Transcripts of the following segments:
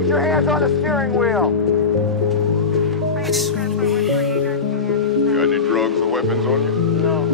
Put your hands on the steering wheel. I Got any drugs or weapons on you? No.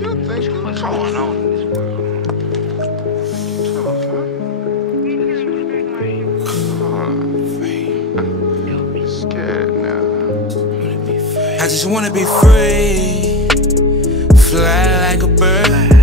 You think What's going on in this world? Scared now. I just wanna be free. Fly like a bird.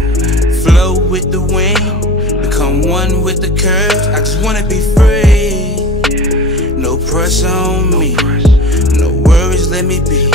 Me. No worries, let me be.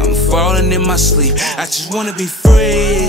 I'm falling in my sleep. I just wanna be free.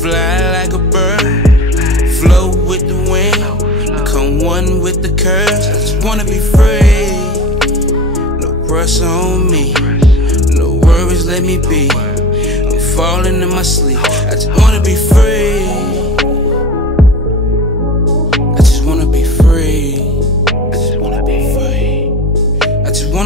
Fly like a bird. Flow with the wind. Become one with the curves. I just wanna be free. No pressure on me. No worries, let me be. I'm falling in my sleep. I just wanna be free.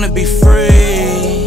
Wanna be free.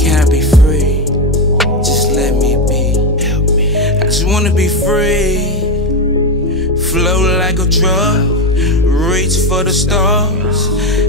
Can I be free? Just let me be. I just wanna be free. Flow like a drug. Reach for the stars.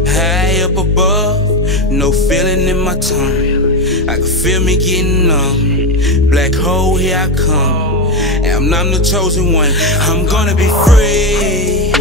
High up above. No feeling in my tongue. I can feel me getting numb. Black hole, here I come. And I'm not the chosen one. I'm gonna be free.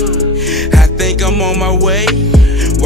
I think I'm on my way.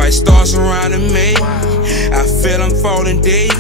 White stars surrounding me. I feel I'm falling deep.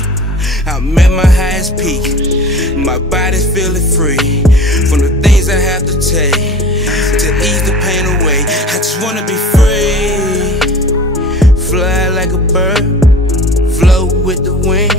I'm at my highest peak. My body's feeling free from the things I have to take to ease the pain away. I just wanna be free. Fly like a bird, flow with the wind.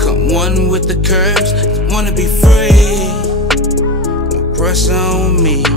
Come one with the curves. Just wanna be free. No pressure on me.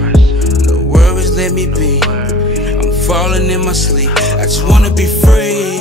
Falling in my sleep. I just wanna be free.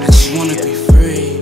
I just wanna be free.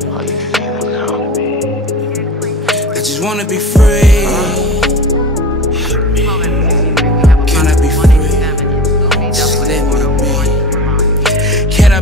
I just wanna be free.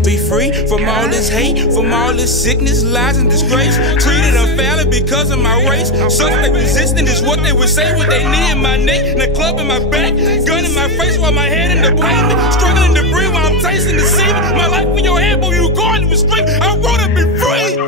Be. Can I be free from all this hate, from all this sickness, lies, and disgrace? Treated unfairly because of my race. Suspect resistant is what they would say with they knee in my neck, and a club in my back, gun in my face while my head in the pavement, struggling to breathe while I'm tasting the semen. My life in your hand, boy, you going to straight. I wanna be free.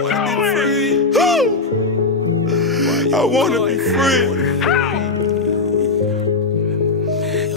I wanna be free.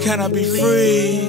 Can I be free?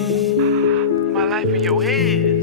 My life in your hands.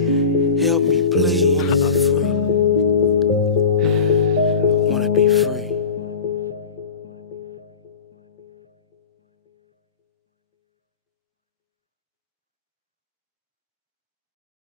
Help me, please.